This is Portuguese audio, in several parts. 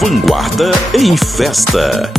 Vanguarda em Festa.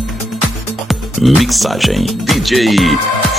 Mixagem DJ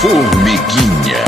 Formiguinha.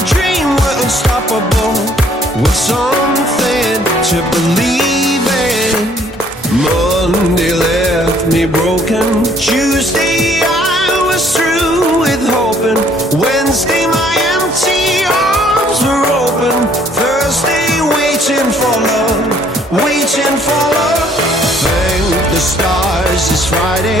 stars this Friday.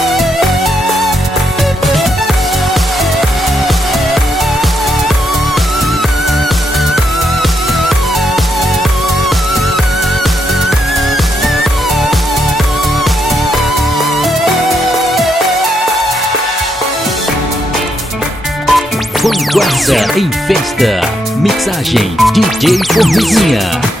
Festa em festa. Mixagem DJ Formiguinha.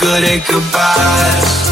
good at goodbyes.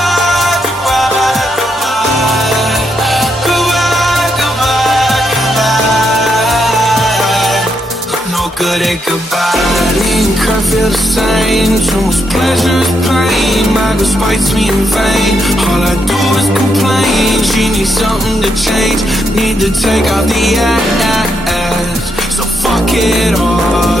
the same. Too much pleasure is pain My girl spites me in vain. All I do is complain. She needs something to change. Need to take out the ass. So fuck it all.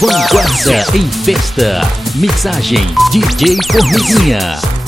Vanguarda em festa. Mixagem DJ Formizinha.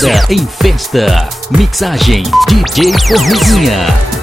Vanguarda em festa. Mixagem DJ Formiguinha.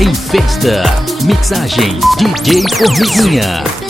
Em festa. Mixagem DJ Formiguinha.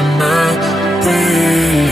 My breathe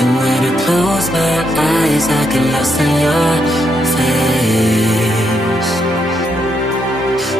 And when I close my eyes I get lost in your face.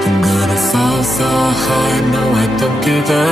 I'm gonna fall so hard, no I don't give a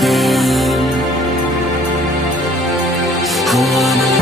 damn. I wanna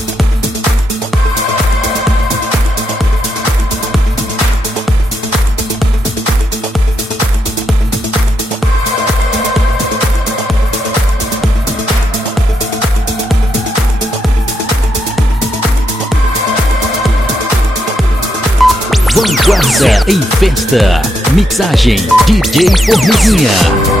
Massa em festa. Mixagem DJ Formiguinha.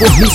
DJ Formiguinha.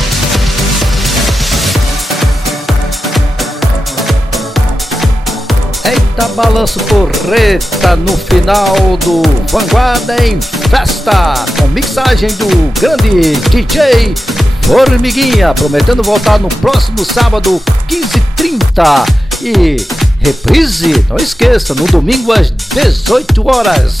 Final do Vanguarda em Festa, com mixagem do grande DJ Formiguinha, prometendo voltar no próximo sábado, 15h30. E reprise, não esqueça, no domingo às 18 horas.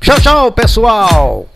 Tchau, tchau, pessoal!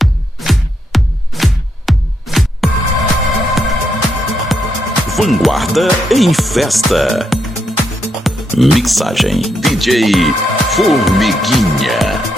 Vanguarda em Festa. Mixagem DJ Formiguinha.